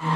Oh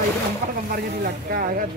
itu lempar lemparnya di laka kan.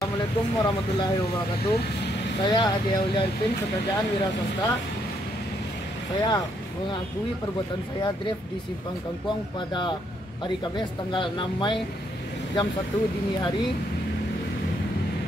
Assalamualaikum warahmatullahi wabarakatuh. Saya Adi Aulia Alvin, pekerjaan wira swasta. Saya mengakui perbuatan saya drift di Simpang Kangkuang pada hari Kamis tanggal 6 Mei jam 1 dini hari.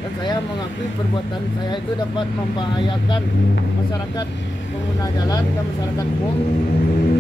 Dan saya mengakui perbuatan saya itu dapat membahayakan masyarakat pengguna jalan dan masyarakat umum.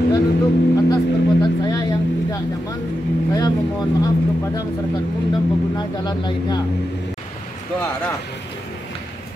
Dan untuk atas perbuatan saya tidak nyaman, saya memohon maaf kepada masyarakat umum dan pengguna jalan lainnya. Itu ada.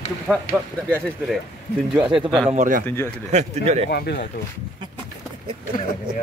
Coba Pak, tidak biasa itu deh. Tunjuk saya itu Pak Ah, nomornya. Tunjuk sini. Tunjuk deh. Mau ambil nggak tuh?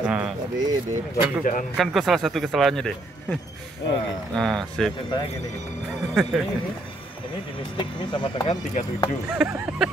Nah, Tadi di kan, ku- kan kau salah satu kesalahannya deh. Nah, sip. Ceritanya gini gitu. Ini, ini, ini di mistik ini sama dengan 37.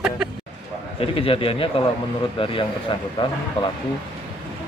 Jadi kejadiannya kalau menurut dari yang bersangkutan pelaku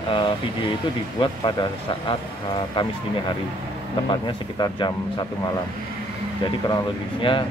eh, video itu dibuat pada saat eh, Kamis dini hari, tepatnya sekitar jam satu malam. Jadi kronologisnya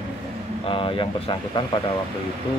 eh, yang bersangkutan pada waktu itu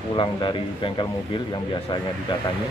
pulang dari bengkel mobil yang biasanya didatangi,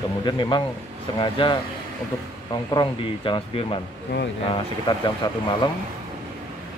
kemudian memang sengaja untuk nongkrong di Jalan Sudirman. Oh iya. Nah, sekitar jam satu malam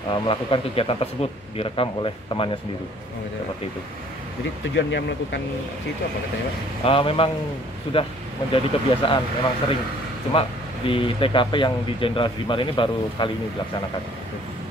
uh, melakukan kegiatan tersebut direkam oleh temannya sendiri Oh, gitu. seperti itu. Jadi tujuannya melakukan aksi itu apa katanya Pak? Uh, memang sudah menjadi kebiasaan, memang sering. Cuma di TKP yang di Jenderal Sudirman ini baru kali ini dilaksanakan.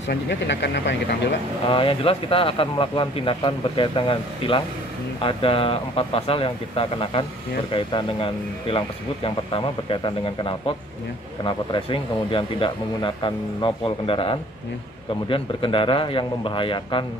Selanjutnya tindakan apa yang kita ambil Pak? Uh, yang jelas kita akan melakukan tindakan berkaitan dengan tilang. Hmm. Ada empat pasal yang kita kenakan Ya. berkaitan dengan tilang tersebut. Yang pertama berkaitan dengan knalpot, Ya. knalpot racing, kemudian tidak menggunakan nopol kendaraan, Ya. kemudian berkendara yang membahayakan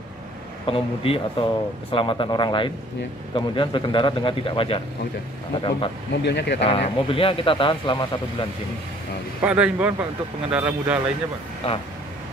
pengemudi atau keselamatan orang lain, Ya. kemudian berkendara dengan tidak wajar. Oh gitu. Ada Mo- empat. Mobilnya kita tahan Nah, ya. mobilnya kita tahan selama satu bulan di sini. Oh, gitu. Pak ada himbauan Pak untuk pengendara muda lainnya Pak. Ah,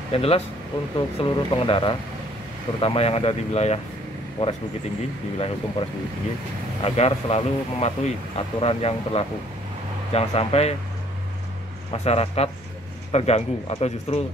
yang jelas untuk seluruh pengendara, terutama yang ada di wilayah Polres Bukit Tinggi, di wilayah hukum Polres Bukit Tinggi, agar selalu mematuhi aturan yang berlaku. Jangan sampai masyarakat terganggu atau justru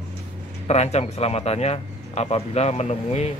terancam keselamatannya apabila menemui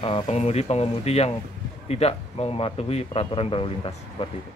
pengemudi-pengemudi yang tidak mematuhi peraturan berlalu lintas seperti itu.